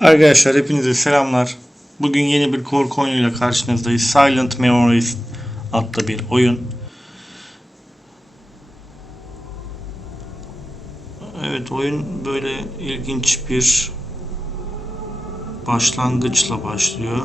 Arkadaşlar hepinize selamlar. Bugün yeni bir korku oyunuyla karşınızdayız. Silent Memories adlı bir oyun. Evet oyun böyle ilginç bir başlangıçla başlıyor.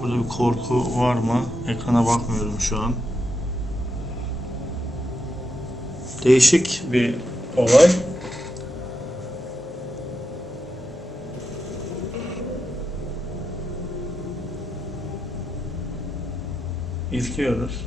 Burada bir korku var mı? Ekrana bakmıyorum şu an. Değişik bir olay. İzliyoruz.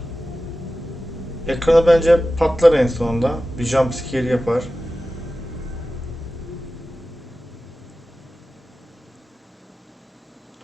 Ekrana bence patlar en sonunda. Bir jump scare yapar.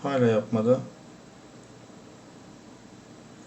Hala yapmadı.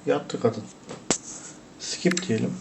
Yaptı kadın. Skip diyelim.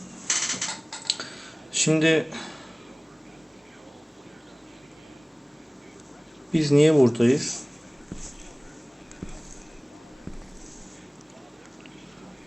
Şimdi biz niye buradayız?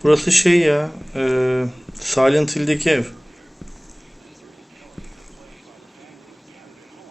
Burası şey ya, e, Silent Hill'deki ev.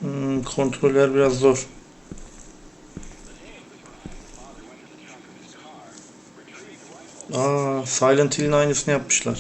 Hmm, kontroller biraz zor. Aa, Silent Hill'in aynısını yapmışlar.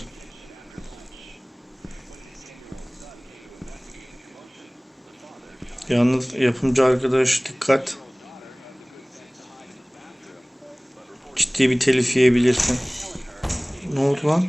Yalnız yapımcı arkadaş dikkat. Ciddi bir telif yiyebilirsin. Ne oldu lan?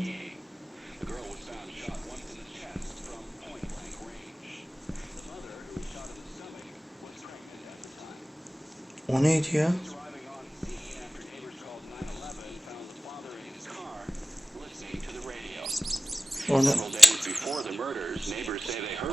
O neydi ya? O ne?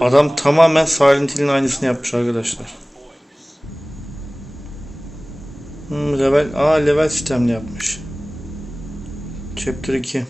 Adam tamamen Silent Hill'in aynısını yapmış arkadaşlar. Hmm, level, aa level sistemli yapmış. Chapter 2.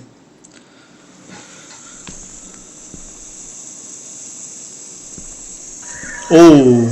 Oo.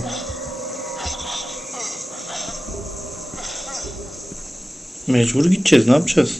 Mecbur gideceğiz. Ne yapacağız?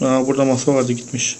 Aa burada masa vardı gitmiş.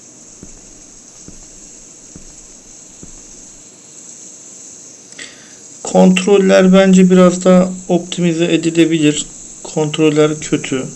Kontroller bence biraz daha optimize edilebilir. Kontroller kötü.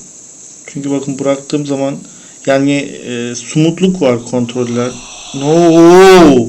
Çünkü bakın bıraktığım zaman yani e, sumutluk var kontroller. No.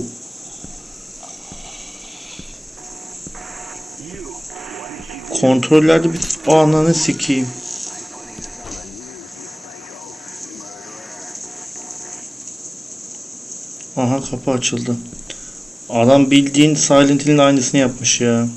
Kontrollerde bir ananı sikeyim. Aha kapı açıldı. Adam bildiğin Silent Hill'in aynısını yapmış ya.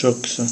Çok güzel.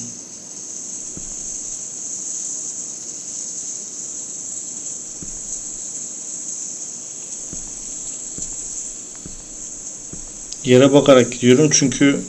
Yere bakarak gidiyorum çünkü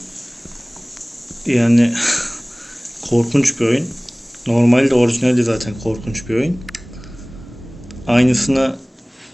yani korkunç bir oyun. Normalde orijinali zaten korkunç bir oyun. Aynısını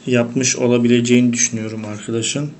yapmış olabileceğini düşünüyorum arkadaşın.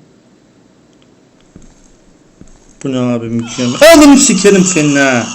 Bu ne abi mükemmel. Adamı sikerim senin ha.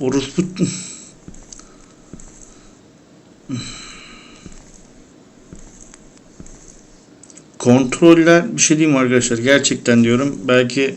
Orospu. Kontroller bir şey diyeyim arkadaşlar gerçekten diyorum belki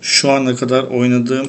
şu ana kadar oynadığım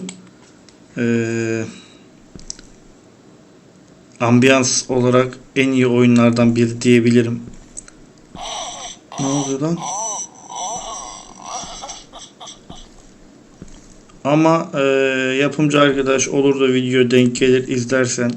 eee ambiyans olarak en iyi oyunlardan biri diyebilirim. Ne oluyor lan? Ama e, yapımcı arkadaş olur da video denk gelir izlersen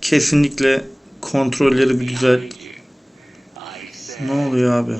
kesinlikle kontrolleri bir güzel. Ne oluyor abi?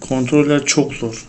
Kontroller çok zor.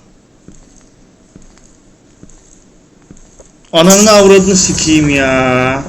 Ananın avradını sikeyim ya.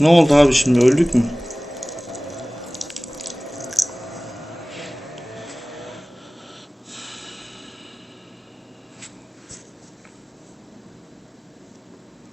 Ne oldu abi şimdi öldük mü?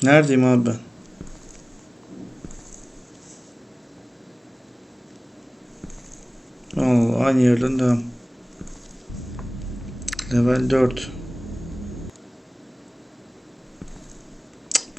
Neredeyim abi ben? Allah aynı yerden devam. Level 4.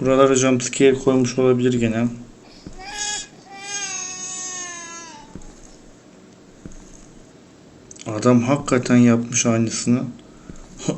Buralara jumpscare koymuş olabilir gene. Adam hakikaten yapmış aynısını.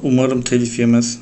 Umarım telif yemez.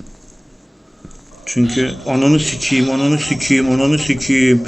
Çünkü ananı sikeyim, ananı sikeyim, ananı sikeyim.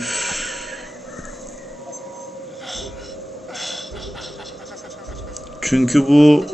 Çünkü bu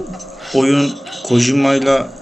oyun Kojima'yla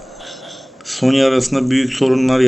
Sony arasında büyük sorunlar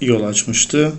yol açmıştı.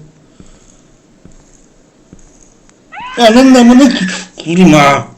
Ananın amını kurma.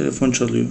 Telefon çalıyor.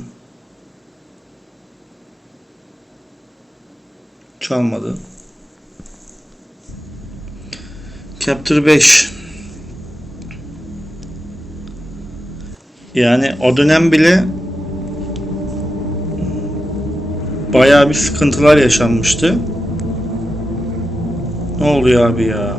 Çalmadı. Chapter 5 Yani o dönem bile bayağı bir sıkıntılar yaşanmıştı. Ne oluyor abi ya?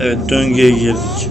Evet döngüye girdik.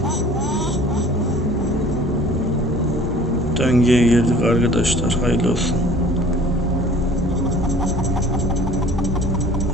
Döngüye girdik arkadaşlar. Hayırlı olsun.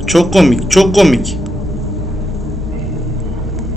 Çok komik, çok komik.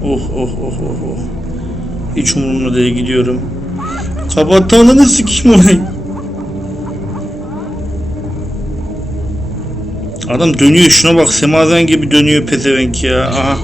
Oh oh oh oh oh. Hiç umurumda değil gidiyorum. Kapatanını sikeyim orayı. Adam dönüyor şuna bak semazen gibi dönüyor pezevenk ya. Aha.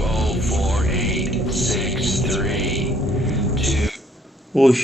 Oy.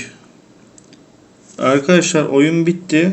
Arkadaşlar oyun bitti.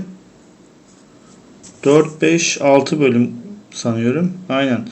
4 5 6 bölüm sanıyorum. Aynen.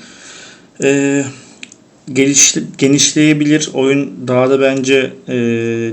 Ee, geliş, genişleyebilir. Oyun daha da bence e,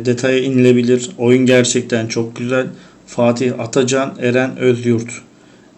detaya inilebilir. Oyun gerçekten çok güzel. Fatih Atacan, Eren Özyurt.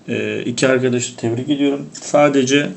E, iki arkadaşı tebrik ediyorum. Sadece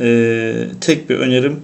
e, tek bir önerim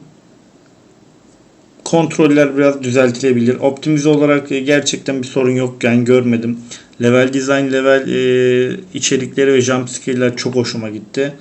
kontroller biraz düzeltilebilir. Optimize olarak e, gerçekten bir sorun yok yani görmedim. Level design, level e, içerikleri ve jumpscare'ler çok hoşuma gitti.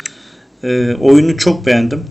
E, oyunu çok beğendim.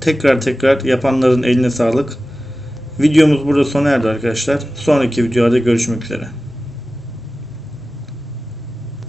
Tekrar tekrar yapanların eline sağlık. Videomuz burada sona erdi arkadaşlar. Sonraki videoda görüşmek üzere.